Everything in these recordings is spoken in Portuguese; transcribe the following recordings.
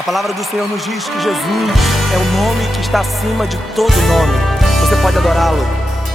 A palavra do Senhor nos diz que Jesus é o nome que está acima de todo nome. Você pode adorá-lo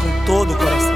com todo o coração.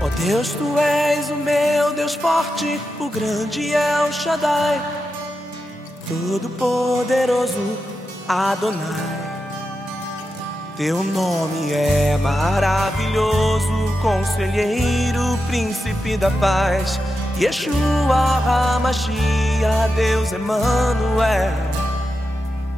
Oh Deus, tu és o meu Deus forte, o grande El Shaddai, todo poderoso Adonai. Teu nome é maravilhoso, conselheiro, príncipe da paz. Yeshua HaMashiach, Deus Emmanuel.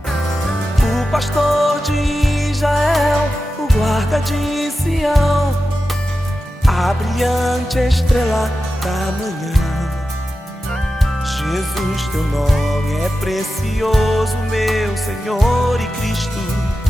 O pastor de Israel, o guarda de Sião. A brilhante estrela da manhã. Jesus, teu nome é precioso, meu Senhor e Cristo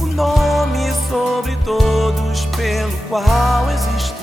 o nome sobre todos pelo qual existo.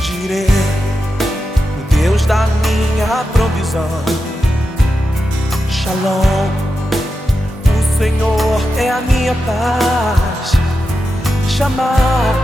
Direi, o Deus da minha provisão. Shalom, o Senhor é a minha paz. Chamar,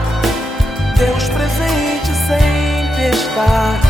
Deus presente sempre está.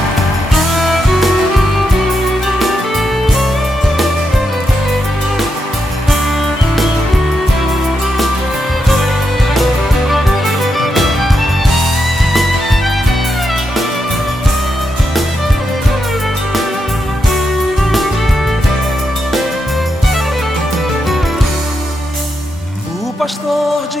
Pastor de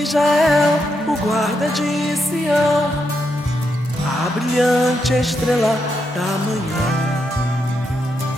Israel, o guarda de Sião, a brilhante estrela da manhã.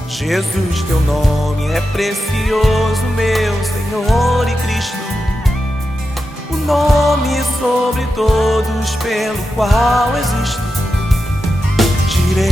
Jesus, teu nome é precioso, meu Senhor e Cristo, o nome sobre todos pelo qual existo. Direi,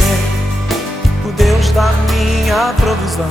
o Deus da minha provisão.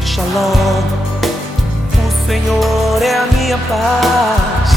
Shalom Senhor é a minha paz.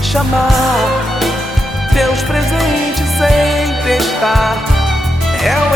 Chamar Deus presente sempre está. É o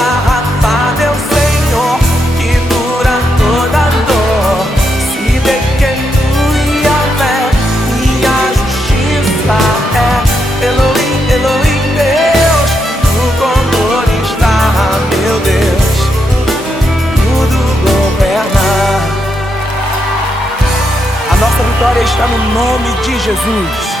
Jesus.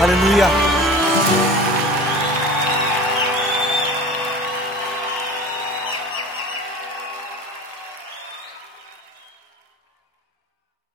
Aleluia.